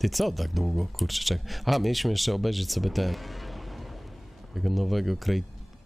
Ty co tak długo, kurczę, czek. A, mieliśmy jeszcze obejrzeć sobie ten... Tego nowego Krej-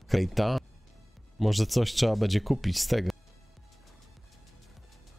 Krejta. Może coś trzeba będzie kupić z tego.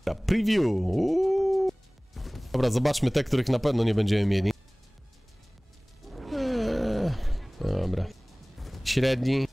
Ta preview! Uuu. Dobra, zobaczmy te, których na pewno nie będziemy mieli. Eee, dobra. Średni.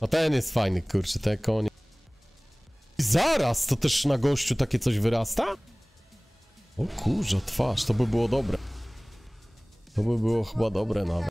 No ten jest fajny, kurczę, te konie. Zaraz, to też na gościu takie coś wyrasta? O kurze, twarz, to by było dobre. To by było chyba dobre nawet.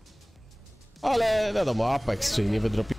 Ale wiadomo, Apex, czyli nie wydropi...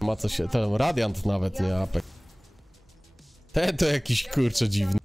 Ma co się... Ten Radiant nawet, nie Apex. Ten to jakiś kurczę dziwny.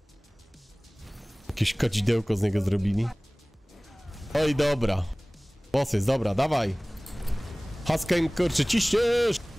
Jakieś kadzidełko z niego zrobili. Oj, dobra. Boss jest, dobra, dawaj. Haskeim, kurczę, ciśniesz!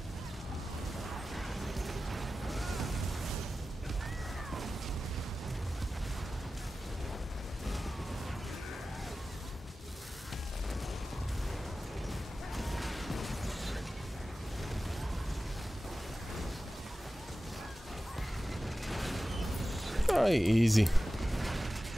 No i easy.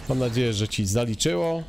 Mam nadzieję, że ci zaliczyło.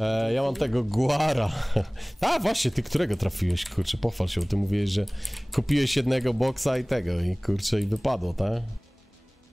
E, ja mam tego Guara. A właśnie, ty którego trafiłeś? Kurczę, pochwal się, ty mówiłeś, że kupiłeś jednego boksa i tego i kurczę i wypadło, tak?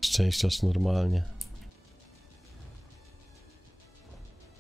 Szczęściarz normalnie.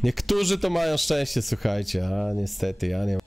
Niektórzy to mają szczęście, słuchajcie, a niestety ja nie mam.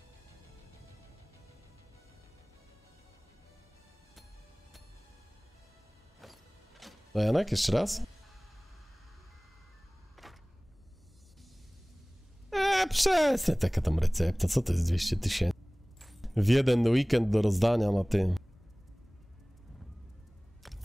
Janek, jeszcze raz? Eee, przestań, taka tam recepta, co to jest 200 tysięcy? W jeden weekend do rozdania na tym.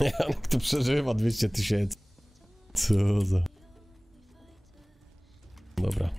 Janek tu przeżywa 200 tysięcy. Co za... Dobra.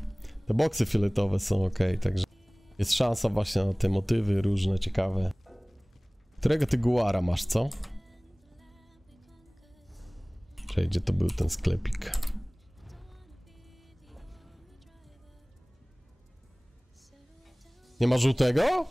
Te boksy fioletowe są ok, także jest szansa właśnie na te motywy różne, ciekawe. Którego ty guara masz, co? Gdzie to był ten sklepik? Nie ma żółtego?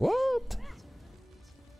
What?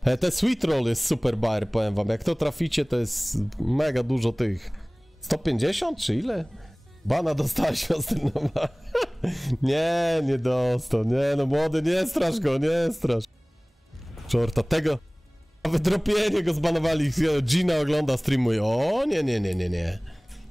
E, te sweet roll jest super bar, powiem wam. Jak to traficie, to jest mega dużo tych. 150 czy ile? Bana dostałeś Masternowa. nie, nie dostał. Nie, no młody, nie strasz go, nie strasz. Czorta, tego. Wydropienie go zbanowali. Gina ogląda streamuje. O, nie, nie, nie, nie, nie.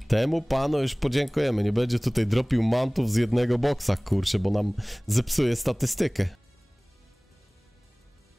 Temu panu już podziękujemy. Nie będzie tutaj dropił mantów z jednego boksa, kurczę, bo nam zepsuje statystykę.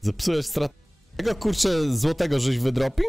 Zepsujesz strategię. Tego kurczę złotego żeś wydropił?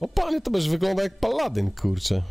O panie, to będziesz wygląda jak paladyn, kurczę.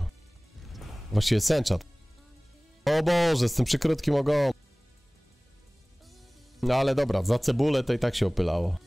Właściwie sęczat. O Boże, z tym przykrótkim ogonem. No ale dobra, za cebulę to i tak się opylało.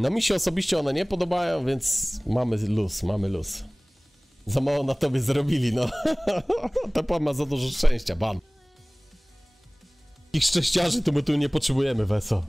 No mi się osobiście one nie podobają, więc mamy luz, mamy luz. Za mało na tobie zrobili, no. to pan ma za dużo szczęścia, ban. Ich szczęściarzy to my tu nie potrzebujemy, Weso.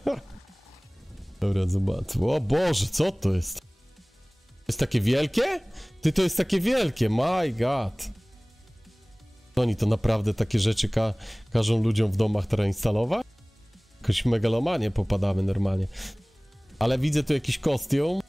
Dobra, zobacz. O Boże, co to jest? Jest takie wielkie? Ty, to jest takie wielkie, my god. Oni to naprawdę takie rzeczy ka każą ludziom w domach teraz instalować? Jakoś megalomanie popadamy normalnie. Ale widzę tu jakiś kostium.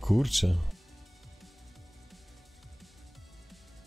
Kurczę.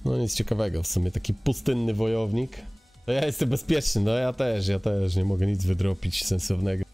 No nic ciekawego w sumie, taki pustynny wojownik. To ja jestem bezpieczny, no ja też, ja też, nie mogę nic wydropić sensownego.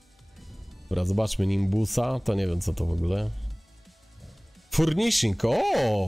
Dobra, zobaczmy Nimbusa, to nie wiem co to w ogóle. Furnishing, o!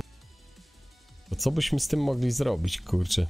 To co byśmy z tym mogli zrobić, kurczę?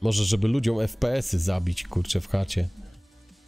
Może żeby ludziom FPS-y zabić, kurczę, w chacie.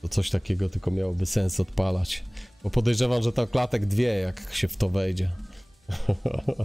To coś takiego tylko miałoby sens odpalać. Bo podejrzewam, że tam klatek dwie, jak się w to wejdzie.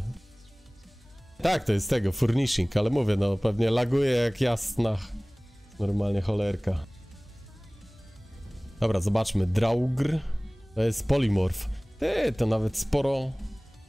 tak, to jest tego, furnishing, ale mówię, no pewnie laguje jak jasna. Normalnie cholerka. Dobra, zobaczmy. Draugr. To jest polimorf. Ty, to nawet sporo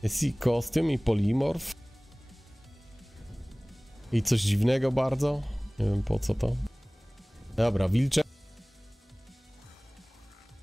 jest kostium, i polimorf. I coś dziwnego bardzo. Nie wiem po co to. Dobra, wilczek.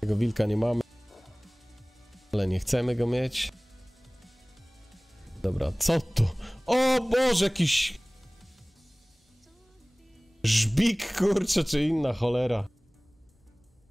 Tego wilka nie mamy. Ale nie chcemy go mieć. Dobra, co to? O Boże, jakiś... Żbik, kurczę, czy inna cholera.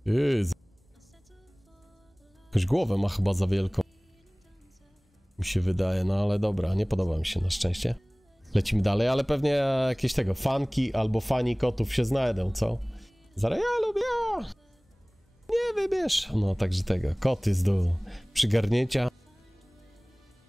Jezu. Jakąś głowę ma chyba za wielką. Mi się wydaje, no ale dobra, nie podoba mi się na szczęście. Lecimy dalej, ale pewnie jakieś tego fanki albo fani kotów się znajdą, co? Zaraz ja lubię! Nie wybierz! No także tego, kot jest do przygarnięcia.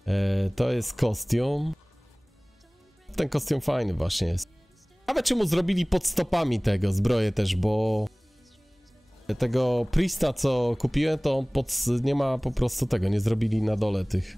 E, to jest kostium. Ten kostium fajny właśnie jest. Ciekawe czemu zrobili pod stopami tego zbroję też, bo tego Prista co kupiłem to on pod, nie ma po prostu tego, nie zrobili na dole tych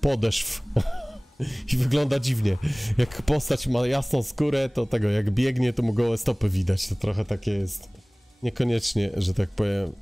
podeszw. I wygląda dziwnie. Jak postać ma jasną skórę, to tego, jak biegnie, to mu gołe stopy widać. To trochę takie jest. Niekoniecznie, że tak powiem,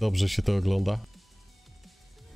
dobrze się to ogląda.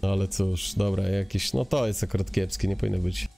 No ale cóż, dobra, jakieś. No to jest akurat kiepskie, nie powinno być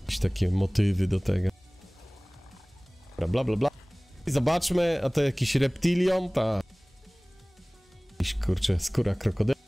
jakieś takie motywy do tego. Dobra, bla bla bla. I zobaczmy, a to jakiś reptilion, ta. Jakiś kurczę, skóra krokodyla.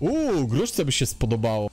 Uuu, gruszce by się spodobało.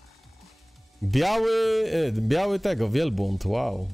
Biały, e, biały tego, wielbłąd, wow.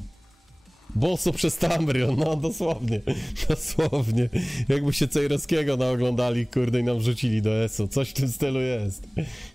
Bosu przez Tamrion, no dosłownie, dosłownie. Jakby się Cejrowskiego naoglądali, kurde, i nam wrzucili do ESO. Coś w tym stylu jest.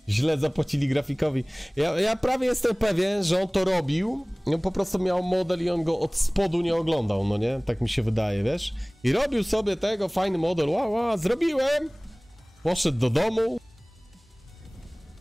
Źle zapłacili grafikowi. Ja, ja prawie jestem pewien, że on to robił, no po prostu miał model i on go od spodu nie oglądał, no nie? Tak mi się wydaje, wiesz? I robił sobie tego, fajny model, wow, wow, zrobiłem! Poszedł do domu,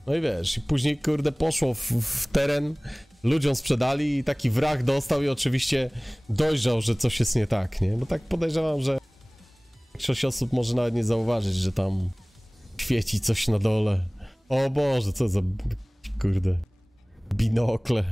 no i wiesz, i później kurde poszło w, w teren, ludziom sprzedali i taki wrach dostał i oczywiście dojrzał, że coś jest nie tak, nie? Bo tak podejrzewam, że większość osób może nawet nie zauważyć, że tam świeci coś na dole. O Boże, co za kurde binokle.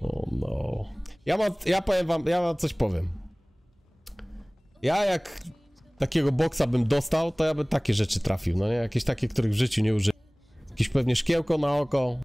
O no. Ja mam, ja powiem wam, ja wam coś powiem. Ja jak takiego boksa bym dostał, to ja bym takie rzeczy trafił, no nie? Jakieś takie, których w życiu nie użyłem. Jakieś pewnie szkiełko na oko,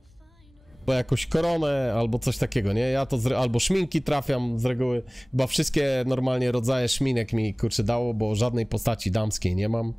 albo jakąś koronę, albo coś takiego, nie? Ja to albo szminki trafiam z reguły. Chyba wszystkie normalnie rodzaje szminek mi kurczę dało, bo żadnej postaci damskiej nie mam.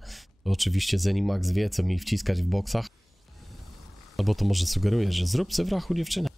To oczywiście Zenimax wie, co mi wciskać w boksach. Albo to może sugeruje, że zrób sobie w rachu dziewczynę.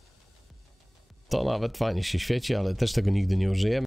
To nawet fajnie się świeci, ale też tego nigdy nie użyjemy.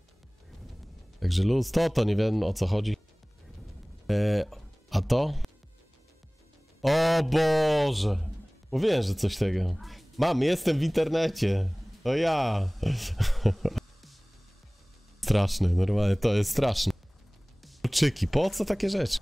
Także luz, to to nie wiem o co chodzi. E, a to? O Boże! Mówiłem, że coś tego. Mam, jestem w internecie. To ja. Straszne, normalnie, to jest straszne. Czyki, po co takie rzeczy?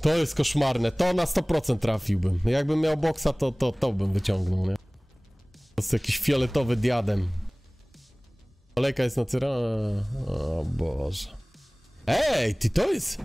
To jest koszmarne, to na 100% trafiłbym. Jakbym miał boksa, to, to, to bym wyciągnął, nie? To jest jakiś fioletowy diadem. Kolejka jest na cyra... O Boże. Ej, ty to jest...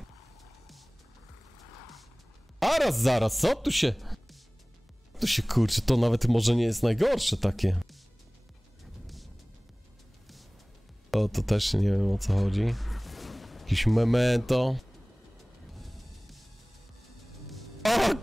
Zaraz, zaraz, co tu się... Tu się kurczy, to nawet może nie jest najgorsze takie. O, to też nie wiem o co chodzi. Jakiś memento. O,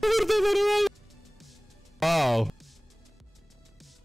kurde, normalnie. Wow.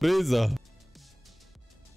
Bryza.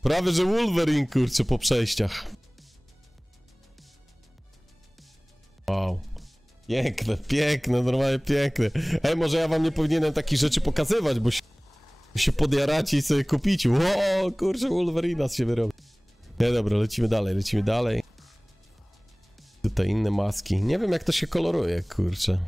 Prawie, że Wolverine, kurczę, po przejściach. Piękne, piękne, normalnie piękne. Ej, może ja wam nie powinienem takich rzeczy pokazywać, bo się, się podjaracie i sobie kupicie. O, kurczę, Wolverina się wyrobi. Nie, dobra, lecimy dalej, lecimy dalej. Tutaj inne maski. Nie wiem, jak to się koloruje, kurczę.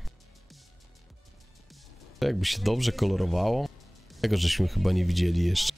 Jakby się dobrze kolorowało. Tego żeśmy chyba nie widzieli jeszcze.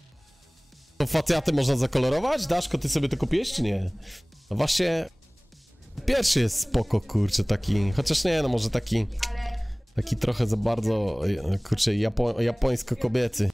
To facjaty można zakolorować? Daszko, ty sobie to kupiłeś, czy nie? No właśnie... Pierwszy jest spoko, kurczę, taki... Chociaż nie, no może taki... Taki trochę za bardzo, e, kurczę, japo japońsko-kobiecy.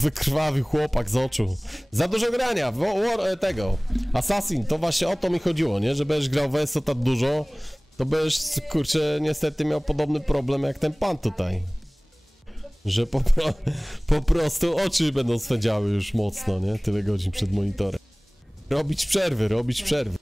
Wykrwawił chłopak z oczu. Za dużo grania, war, e, tego. Assassin, to właśnie o to mi chodziło, nie? Że będziesz grał w ESO tak dużo, to będziesz, kurczę, niestety miał podobny problem jak ten pan tutaj. Że po, po prostu oczy będą swędziały już mocno, nie? Tyle godzin przed monitorem. Robić przerwy, robić przerwy.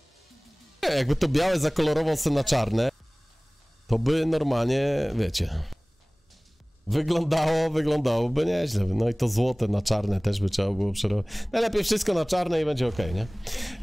Nie, jakby to białe zakolorował sobie na czarne, to by normalnie, wiecie... Wyglądało, wyglądałoby nieźle. No i to złote na czarne też by trzeba było przerobić. Najlepiej wszystko na czarne i będzie ok, nie?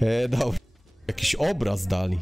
E, dobra. Jakiś obraz dali.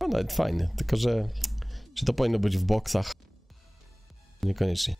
No nawet fajny, tylko że... Czy to powinno być w boksach? Niekoniecznie.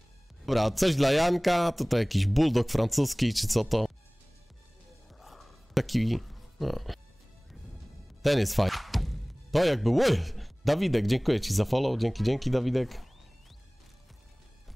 Dobra, coś dla Janka. Tutaj jakiś bulldog francuski, czy co to? Taki... No. Ten jest fajny. To jakby... Ły! Dawidek, dziękuję ci za follow, dzięki, dzięki Dawidek.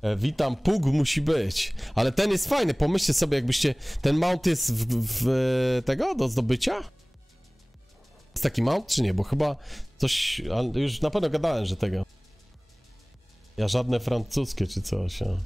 E, witam, pug musi być. Ale ten jest fajny, pomyślcie sobie, jakbyście... Ten mount jest w, w e, tego, do zdobycia? Jest taki mount, czy nie? Bo chyba coś... Już na pewno gadałem, że tego. Ja żadne francuskie, czy coś, a.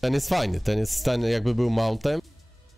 Ten jest fajny, ten jest ten jakby był mountem.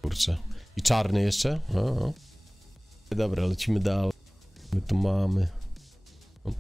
Kurczę. I czarny jeszcze. O. Dobra, lecimy dalej. My tu mamy.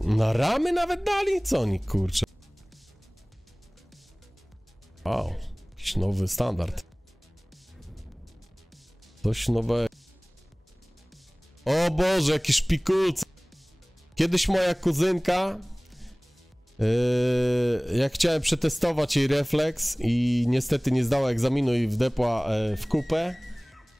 Na ramy nawet dali? Co oni, kurczę? Wow, jakiś nowy standard. Coś nowego. O Boże, jaki szpikulce. Kiedyś moja kuzynka, yy, jak chciałem przetestować jej refleks i niestety nie zdała egzaminu i wdepła e, w kupę,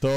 to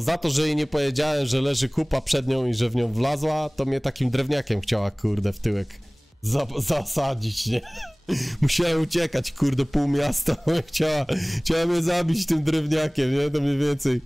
za to, że jej nie powiedziałem, że leży kupa przed nią i że w nią wlazła, to mnie takim drewniakiem chciała, kurde, w tyłek za zasadzić, nie? Musiałem uciekać, kurde, pół miasta, chciała, chciała mnie zabić tym drewniakiem, nie? To mniej więcej,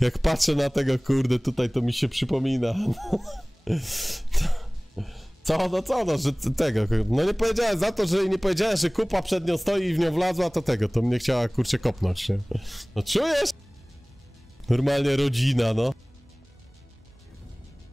jak patrzę na tego, kurde, tutaj to mi się przypomina. Co, no co, no, że tego, no nie powiedziałem za to, że nie powiedziałem, że kupa przed nią stoi i w nią wlazła, to tego, to mnie chciała, kurczę, kopnąć, nie? No czujesz? Normalnie rodzina, no.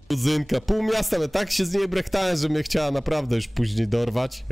Kuzynka, pół miasta, ale tak się z niej brechtałem, że mnie chciała naprawdę już później dorwać.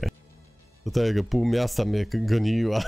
Do tego, pół miasta mnie goniła.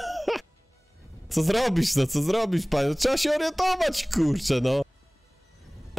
Co zrobisz, no, co zrobisz, panie? No, Trzeba się orientować, kurczę, no.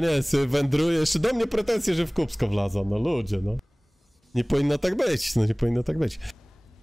Nie, sobie wędruje, jeszcze do mnie pretensje, że w Kupsko wlazła, no ludzie, no. Nie powinno tak być, no nie powinno tak być.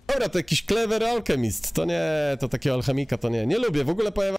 Dobra, to jakiś clever alchemist, to nie, to takiego alchemika to nie, nie lubię, w ogóle powiem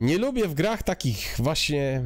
nie lubię w grach takich właśnie.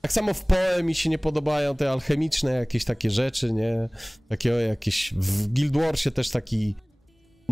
Tak samo w PoE mi się nie podobają te alchemiczne jakieś takie rzeczy, nie? Takie o, jakieś. W Guild Warsie też taki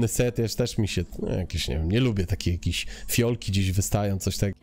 set jest, też mi się. No, jakieś, nie wiem, nie lubię takie jakieś fiolki gdzieś wystają, coś tak.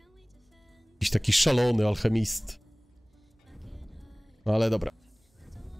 Jakiś taki szalony alchemist. No ale dobra.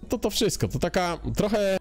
To to wszystko, to taka trochę.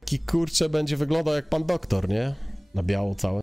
Taki kurczę będzie wyglądał jak pan doktor, nie? Na biało całe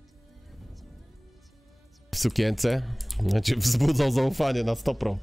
w sukience. Znaczy wzbudzą zaufanie na 100%.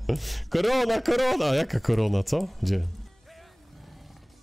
Korona, korona! Jaka korona, co? Gdzie?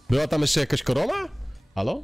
Była tam jeszcze jakaś korona? Halo?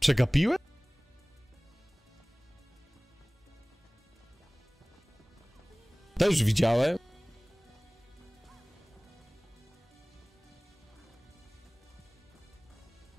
Przegapiłem? Też widziałem.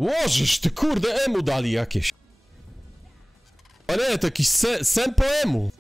Łożysz, ty kurde, emu dali jakieś. A nie, to jakiś se, sen poemu.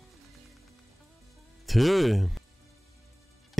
Ty.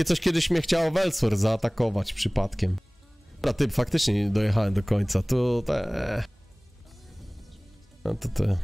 Coś kiedyś mnie chciało Welswer zaatakować przypadkiem. Dobra, ty, faktycznie nie dojechałem do końca. Tu te... No to te...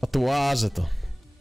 Tatuaże to.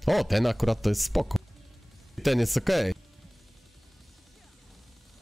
O, ten akurat to jest spoko. Ten jest okej.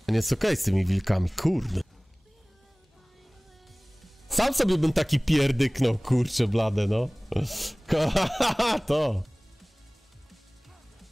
Ten jest okej z tymi wilkami, kurde. Sam sobie bym taki pierdyknął, kurczę blade, no. to.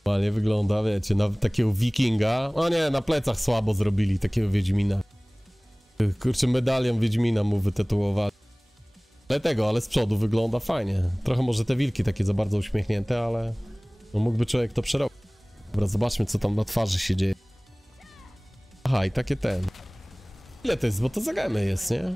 Normalnie wygląda, wiecie, na takiego wikinga. O nie, na plecach słabo zrobili takiego Wiedźmina. Kurczę, medalion Wiedźmina mu wytytułowali. Ale tego, ale z przodu wygląda fajnie. Trochę może te wilki takie za bardzo uśmiechnięte, ale... No mógłby człowiek to przerobić. Dobra, zobaczmy co tam na twarzy się dzieje. Aha, i takie ten. Ile to jest? Bo to za jest, nie?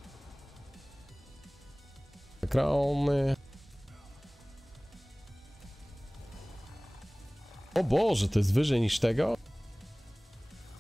Krony. O Boże, to jest wyżej niż tego?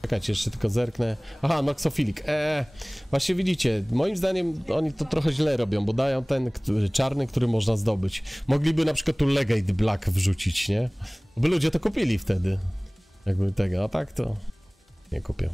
Czekajcie, jeszcze tylko zerknę. Aha, Noxofilik. Eee, właśnie widzicie, moim zdaniem oni to trochę źle robią, bo dają ten który, czarny, który można zdobyć. Mogliby na przykład tu Legate Black wrzucić, nie? By ludzie to kupili wtedy. Jakby tego, a tak to nie kupią.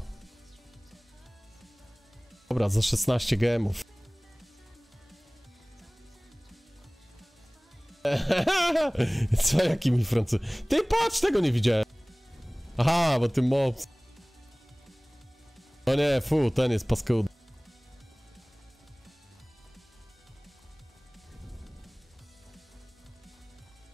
Dobra, za 16 gemów. Co, jakimi Francuzi? Ty patrz, tego nie widziałem. Aha, bo ty mob. O nie, fu, ten jest paskudny.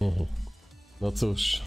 Mhm. No cóż.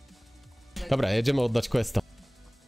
Dobra, jedziemy oddać questa.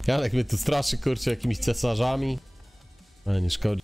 Janek mnie tu straszy, kurczę, jakimiś cesarzami. Ale nie szkodzi.